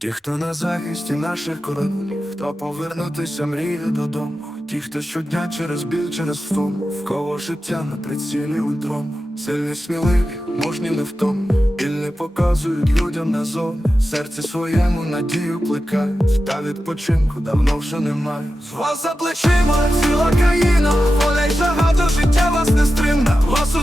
Ті, хто на захисті наших кордонів, хто повернутися мріє додому, ті, хто щодня через біль, через втому, в кого життя на прицілі ультрому, сильні, сміливі, мужні не втому, біль не показують людям назовні, серці своєму надію плекають, та відпочинку давно вже немає. З вас за плечима ціла країна, воля й жага до життя вас не стримна. Вас у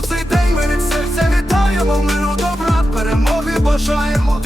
цей день ми від серця вітаємо, миру добра, перемоги бажаємо.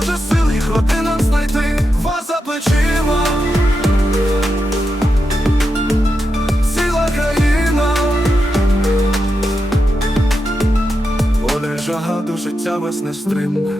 Боже сил їх родинам знайти. Вас за плечима. Ціла країна. Воля жага до життя вас не стримне.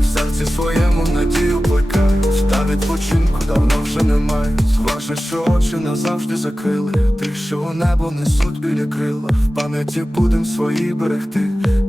В серці своєму надію плекають, та відпочинку давно вже немає. Ваше, що очі назавжди закрили, тих, що у небо несуть біля крила. В пам'яті будем свої берегти.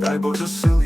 Дай Боже сил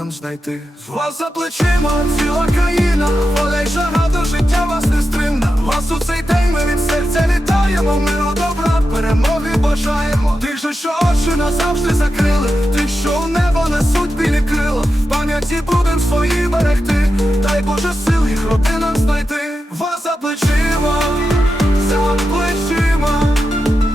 родинам знайти. Вас за плечима ціла країна, воля й жага до життя вас не стримна. Вас у цей день ми від серця вітаємо, миру добра, перемоги бажаємо. Тих же, що очі назавжди закрили, тих, що у небо несуть білі крила. В пам'яті будем свої берегти. Дай Боже сил їх родинам знайти. Вас за плечима,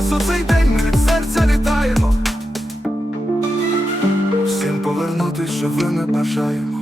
Вас у цей день ми від серця вітаємо Всім повернутись живими бажаємо